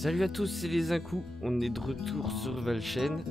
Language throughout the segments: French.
Salut à tous, c'est les Incous. On est de retour sur Valchen.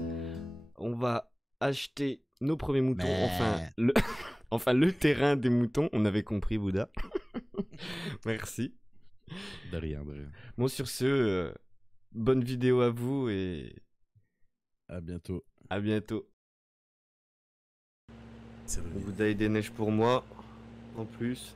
On va acheter nos premiers moutons. Mais- Enfin le... enfin, le terrain des moutons. On avait compris, Bouddha. Merci. De rien, de rien. Bon, sur ce, euh, bonne vidéo à vous et À bientôt. à bientôt. Bouddha et des neiges pour moi. En plus.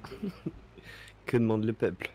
que demande le peuple?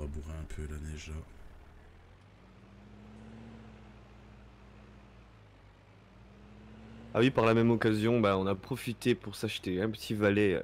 On va bourrer un peu la neige là. Ah oui, par la même occasion, bah, on a profité pour s'acheter un petit valet euh,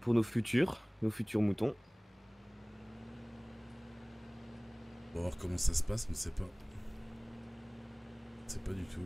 pour nos futurs, nos futurs moutons. On va voir comment ça se passe, on ne sait pas. On sait pas du tout.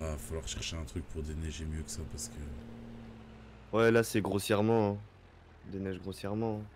Ah, va falloir chercher un truc pour déneiger mieux que ça parce que. Ouais, là c'est grossièrement. hein. Des neiges grossièrement. hein.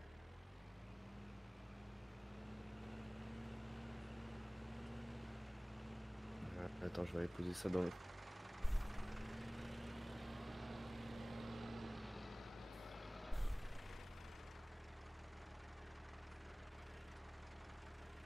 Ah, Attends, je vais aller poser ça dans le...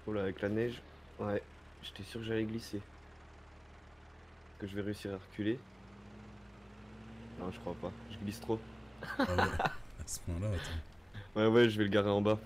Oh là, avec la neige. Ouais, j'étais sûr que j'allais glisser. Est-ce que je vais réussir à reculer Non, je crois pas. Je glisse trop. Ah ouais, à ce point-là, attends. Ouais, ouais, je vais le garer en bas.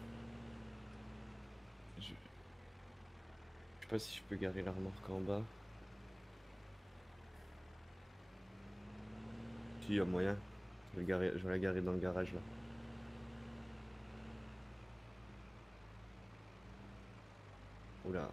Je... je sais pas si je peux garer la remorque en bas. Si, y a moyen. Je vais, garer... je vais la garer dans le garage là. Oula.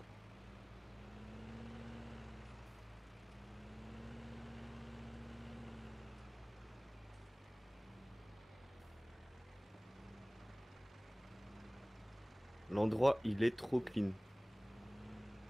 L'endroit, il est trop clean.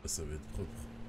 Ça va être propre.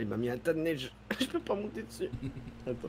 Il m'a mis un tas de neige. je peux pas monter dessus. Attends.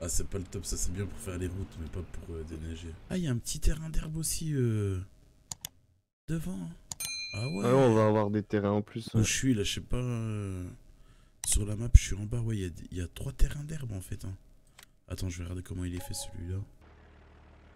Ah, c'est pas le top, ça c'est bien pour faire les routes, mais pas pour euh, déneiger. Ah, il y a un petit terrain d'herbe aussi euh... devant. Ah ouais. Ah, on va avoir des terrains en plus. Où ouais. je suis là, je sais pas. euh, Sur la map, je suis en bas. Ouais, il y a- il y, a trois terrains d'herbe en fait. hein. Attends, je vais regarder comment il est fait celui-là.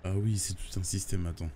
Ah oui, c'est tout un système. Attends.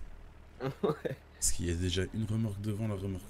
Ouais. Parce qu'il y a déjà une remorque devant la remorque.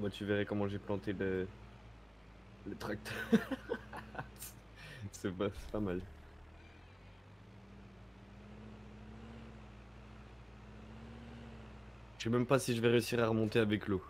Bah, tu verrais comment j'ai planté le, le tracteur. c'est pas, c'est pas mal. Je sais même pas si je vais réussir à remonter avec l'eau.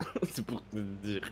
c'est pour te dire.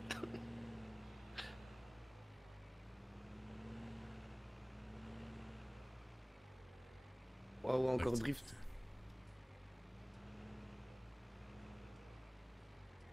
Waouh, encore drift.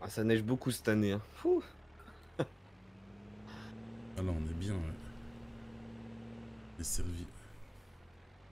Ah, ça neige beaucoup cette année. Hein. Fouh. Ah là, on est bien. Ouais. On est servi.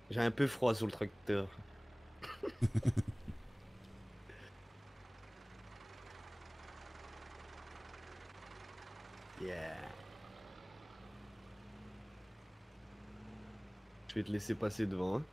J'ai un peu froid sur le tracteur. yeah. Je vais te laisser passer devant. Hein.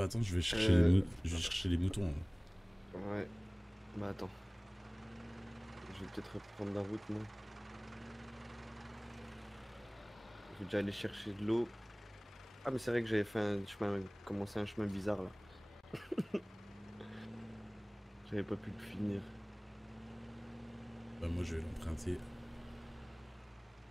Bah attends, je vais chercher, Euh, les, mou- je vais chercher les moutons. hein. Ouais. Bah attends. Je vais peut-être reprendre la route moi. Je vais déjà aller chercher de l'eau. Ah mais c'est vrai que j'avais fait un chemin, commencé un chemin bizarre là. j'avais pas pu le finir. Bah moi, je vais l'emprunter.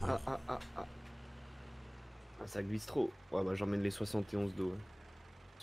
Ah ah ah ah. Ah ça glisse trop. Ouais bah j'emmène les 71 d'eau. hein.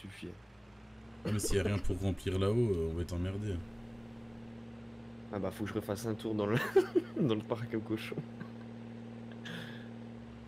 Suffit. Ah, mais s'il y a rien pour remplir là-haut, euh, on va être emmerdé. Ah bah faut que je refasse un tour dans le dans le parc aux cochons.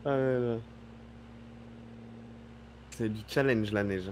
Ah là là. C'est du challenge la neige.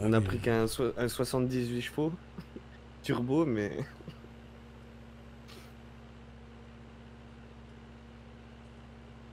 On Ah a oui, pris qu'un so- un 78 chevaux turbo mais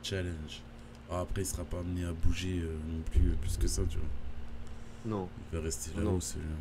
Challenge. Ah, après, il sera pas amené à bouger euh, non plus euh, plus que ça, tu vois. Non. Il va rester là-haut, celui-là.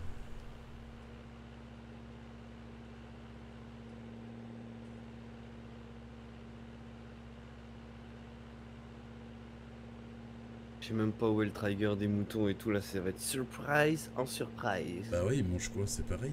Je sais même pas où est le trigger des moutons et tout là, ça va être surprise en surprise. Bah ouais, il mange quoi? C'est pareil.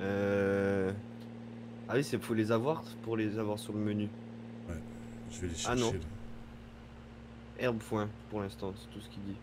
Euh... Ah oui, c'est faut les avoir pour les avoir sur le menu. Je vais les Ah non. chercher. là. Herbe foin pour l'instant, c'est tout ce qu'il dit.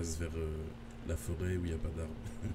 Vers euh, la forêt où il n'y a pas d'arbres.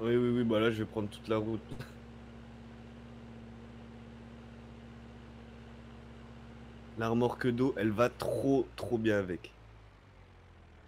Oui, oui, oui, bah là je vais prendre toute la route. La remorque d'eau, elle va trop, trop bien avec.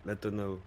La tonne à eau.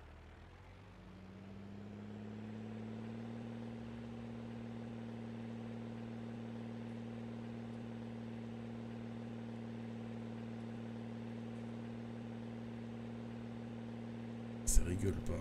Ça rigole pas.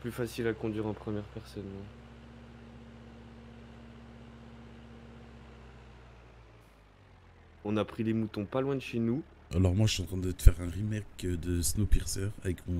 Plus facile à conduire en première personne. On a pris les moutons pas loin de chez nous. Alors moi je suis en train de te faire un remake de Snowpiercer avec mon,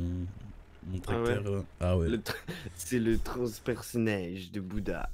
mon Ah ouais tracteur. là. Ah ouais. Le tr- C'est le transpersonnage de Bouddha.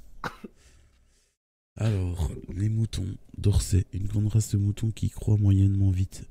Alors, les moutons d'Orsay, une grande race de moutons qui croît moyennement vite,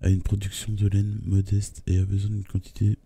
a une production de laine modeste et a besoin d'une quantité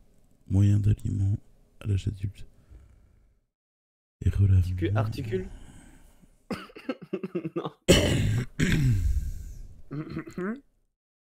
moyenne d'aliments à l'âge adulte. Et Articule, relativement- articule Non.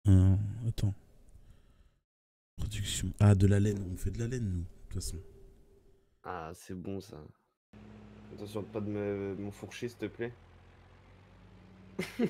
Ah, attends. Production. Ah, de la laine. On fait de la laine, nous, de toute façon. Ah, c'est bon ça. Attention de pas de me m'enfourcher, s'il te plaît.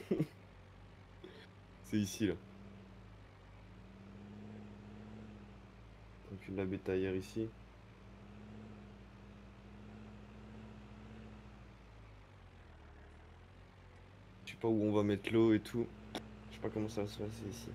c'est ici là. Donc la bétaillère ici. Je sais pas où on va mettre l'eau et tout. Je sais pas comment ça va se passer ici.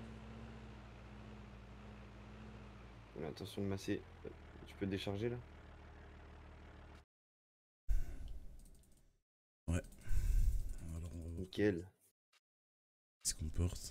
Voilà, attention de masser. Tu peux décharger là Alors, on va voir Nickel. ce qu'on porte?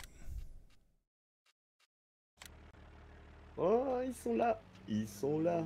Oh, ils sont là. Ils sont là.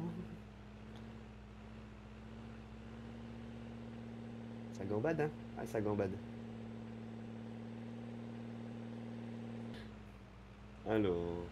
Ça gambade, hein? Ah, ça gambade. Alors...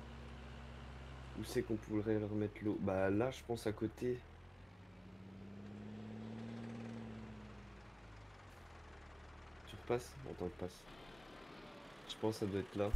Où c'est qu'on pourrait leur mettre l'eau? Bah là, je pense à côté. Passe. Je pense que ça doit être là.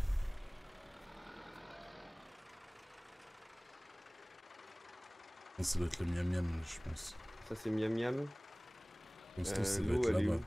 Ça doit être le miam miam, je pense. Ça, c'est miam miam. Euh, ça doit être là-bas.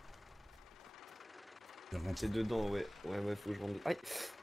C'est dedans, ouais. Ouais, ouais, faut que je rentre. Aïe,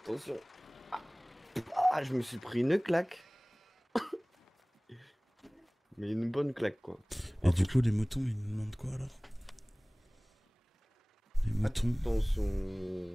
attention. Ah, Ah, je me suis pris une claque. Mais une bonne claque, quoi. Et du coup, les moutons, ils nous demandent quoi alors? Les moutons Attention.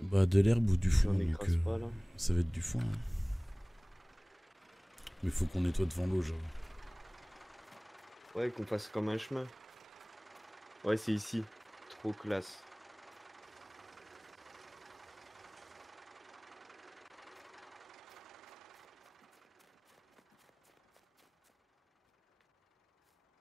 Bah, de l'herbe ou du foin. Donc, euh, pas, là. ça va être du foin. hein. Mais faut qu'on nettoie devant l'eau, genre. Ouais, qu'on fasse comme un chemin. Ouais, c'est ici. Trop classe.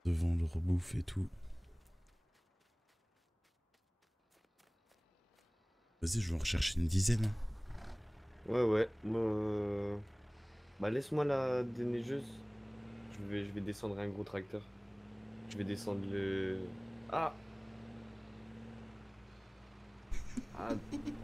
Devant leur bouffe et tout. Vas-y, je vais en rechercher une dizaine. Ouais, ouais. Euh, Bah, laisse-moi la déneigeuse. Je vais, je vais descendre un gros tracteur. Je vais descendre le. Ah Ah,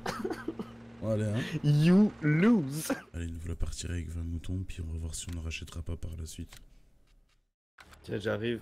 Allez, hein. you lose Allez, nous voilà partir avec 20 moutons, puis on va voir si on en rachètera pas par la suite. Tiens, j'arrive.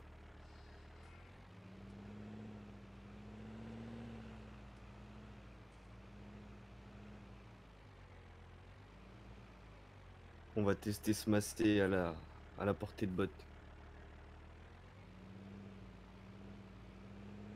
On va tester ce masté à la, à la portée de botte.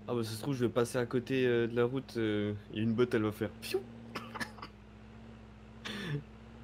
Ah bah ça se trouve je vais passer à côté euh, de la route euh, et une botte elle va faire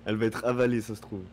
Elle va être avalée ça se trouve.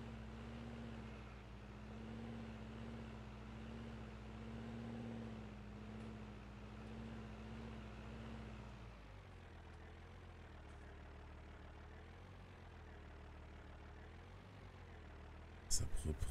Ça propre.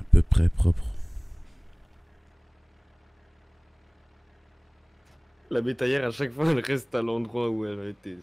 À peu près propre. La bétaillère, à chaque fois, elle reste à l'endroit où elle a été.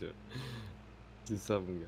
C'est ça, mon gars.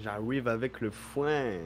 J'arrive avec le foin.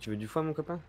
Tu veux du foin, mon copain?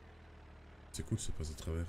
C'est cool, ça passe à travers.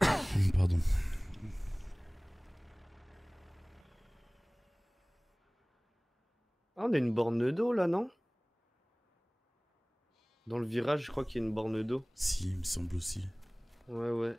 Pardon. Ah, on a une borne d'eau là, non? Dans le virage, je crois qu'il y a une borne d'eau. Si, il me semble aussi. Ouais, ouais.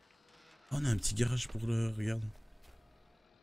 Ah, on a un petit garage pour le. Regarde.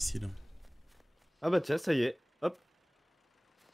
Ici, là. Ah bah tiens, ça y est. Hop.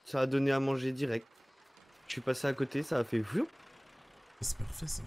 Ça a donné à manger direct. Je suis passé à côté, ça a fait C'est parfait, ça.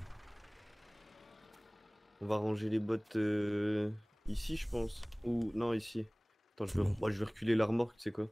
On va ranger les bottes euh, ici, je pense. Ou non, ici. Attends, je vais, moi, je vais reculer la remorque, tu sais quoi.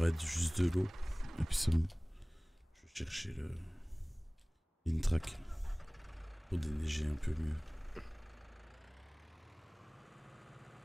Ouais, juste de l'eau. Et puis c'est bon. Chercher le. Une track. Pour déneiger un peu mieux.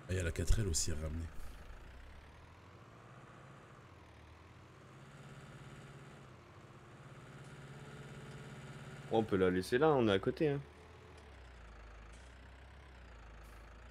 Ah, il y a la 4L aussi à ramener. Oh, on peut la laisser là, on est à côté. Hein.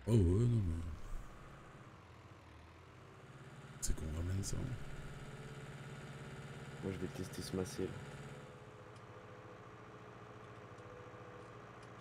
Oh ouais, non mais. C'est qu'on ramène ça. hein. Moi, je vais tester ce massé. là.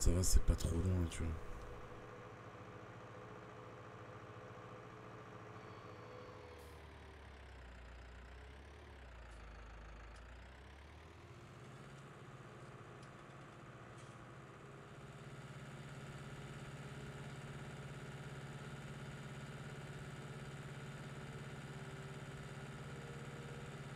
Ça va, c'est pas trop loin, tu vois.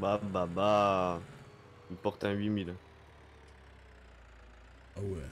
Bah, bah, bah. Il porte un 8000. Ah ouais.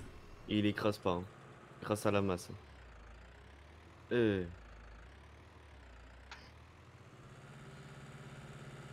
Et il écrase pas. hein. Grâce à la masse. Eh.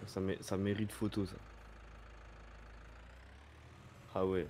Ça, mé- ça mérite photo, ça. Ah ouais.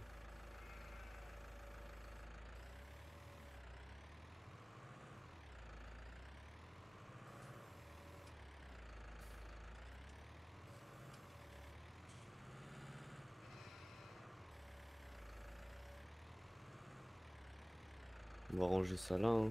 On va ranger ça là. hein.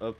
Hop.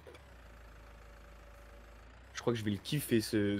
Je crois que je vais le kiffer ce,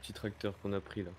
petit tracteur qu'on a pris là.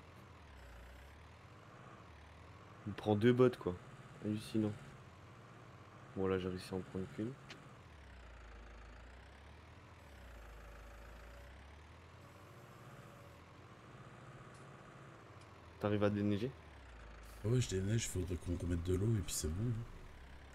Il prend deux bottes quoi. Hallucinant. Bon là j'ai réussi à en prendre qu'une. T'arrives à déneiger Ah ouais, je déneige, faudrait qu'on remette de l'eau et puis c'est bon.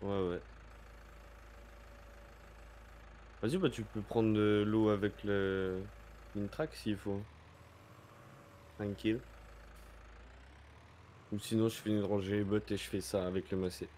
Ouais, ouais. Vas-y, bah tu peux prendre de l'eau avec le une track s'il faut. Tranquille. Ou sinon, je finis de ranger les bottes et je fais ça avec le massé.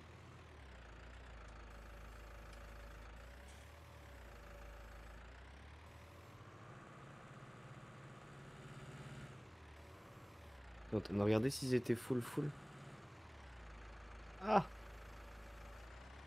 A regardé s'ils étaient full full. Ah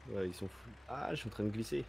Ouais, ils sont fous. Ah, je suis en train de glisser.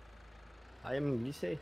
I am glissé.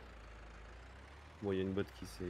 Bon, il y a une botte qui s'est...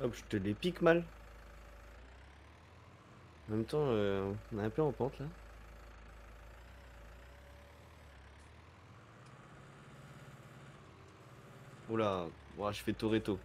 Hop, je te les pique mal. En même temps, euh, on est un peu en pente là. Oula, ouah, je fais Toretto.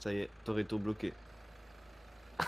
Ça y est, Toretto bloqué.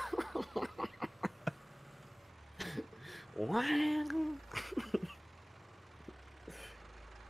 Ouais.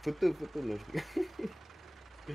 photo, photo, là, je.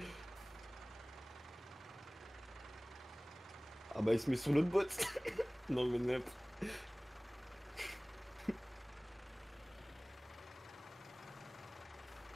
Ah bah il se met sur l'autre botte. non mais n'importe.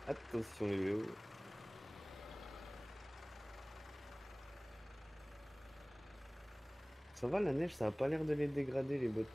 Attention les vélos. Ça va, la neige, ça a pas l'air de les dégrader, les bottes.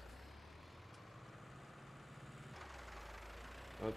Hop.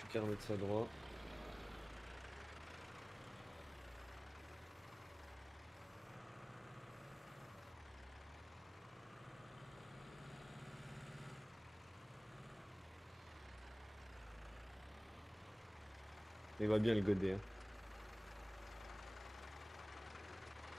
Plus qu'à remettre ça droit. Il va bien le goder. Hein.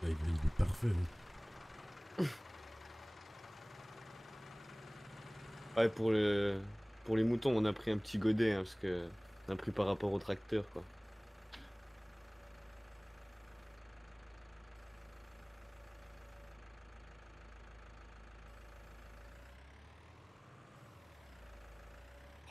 Ah, il est parfait. Hein. Ouais, pour, le... pour les moutons, on a pris un petit godet, hein, parce que on a pris par rapport au tracteur, quoi.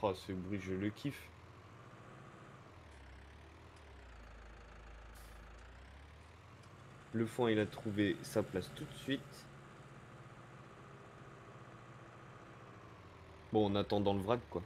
Oh, ce bruit, je le kiffe. Le foin, il a trouvé sa place tout de suite. Bon, on attend dans le vrac, quoi.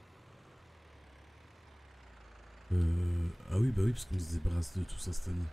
Euh... Ah oui, bah oui, parce qu'on se débarrasse de tout ça cette année.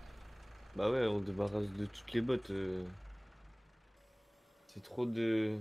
Bah ouais, on se débarrasse de toutes les bottes. euh. C'est trop de...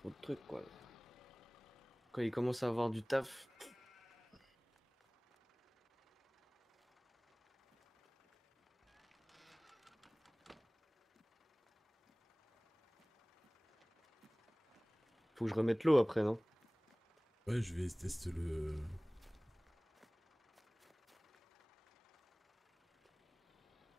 Trop de trucs, quoi. Quand il commence à avoir du taf... Faut que je remette l'eau après, non? Ouais, je vais tester le...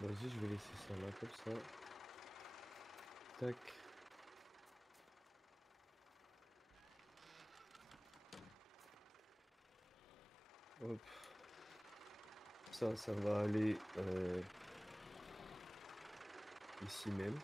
Vas-y, je vais laisser ça. Tac. Hop. Ça, ça va aller euh, ici même.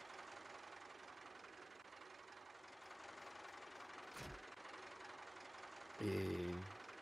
Et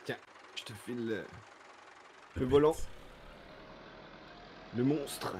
tiens, je te file le, le volant. Le monstre.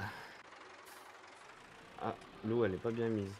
L'eau elle est pas bien mise.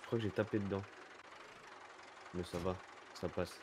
Je crois que j'ai tapé dedans. Mais ça va, ça passe.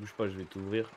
Bouge pas, je vais t'ouvrir.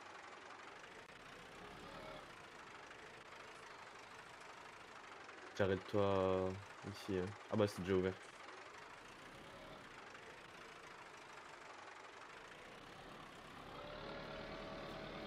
Arrête-toi ici. hein. Ah bah c'est déjà ouvert.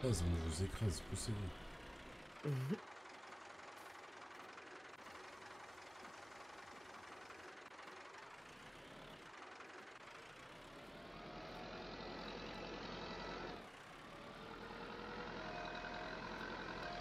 Ça je vous écrase, poussez-vous.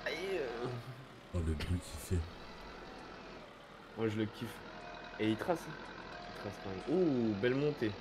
Aïe, euh. Oh, le bruit qu'il fait. Moi je le kiffe. Et il trace. Il trace quand même. Ouh, belle montée.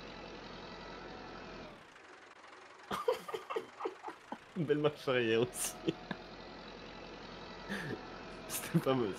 Belle marche arrière aussi. C'était pas mal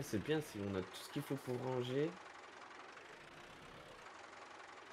c'est bien si on a tout ce qu'il faut pour ranger.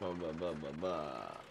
Bah bah bah bah bah.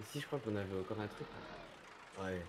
Ici, je crois qu'on avait encore un truc. Ouais.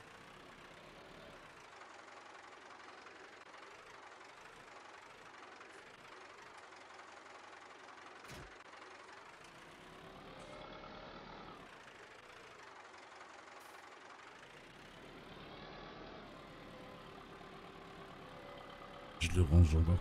Je le range en bas.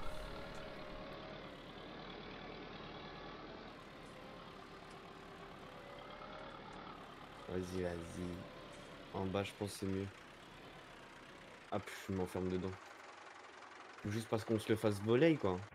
Vas-y, vas-y. En bas, je pense c'est mieux. Ah, je m'enferme dedans. Juste parce qu'on se le fasse voler, quoi.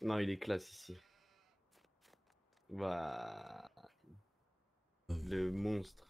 Non, il est classe ici. Bah, Ah, le monstre.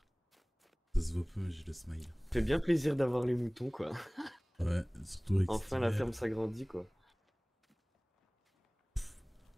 Ça se voit peu, j'ai le smile. Fait bien plaisir d'avoir les moutons, quoi. Ouais, surtout avec Enfin, la ferme s'agrandit, quoi.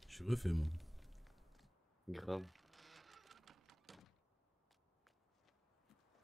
Je suis refait, moi. Grave.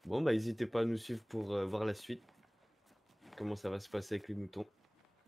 Bon, bah, n'hésitez pas à nous suivre pour euh, voir la suite. Comment ça va se passer avec les moutons.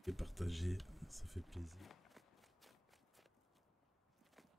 Et partager, ça fait plaisir.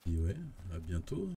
Et ouais, à bientôt.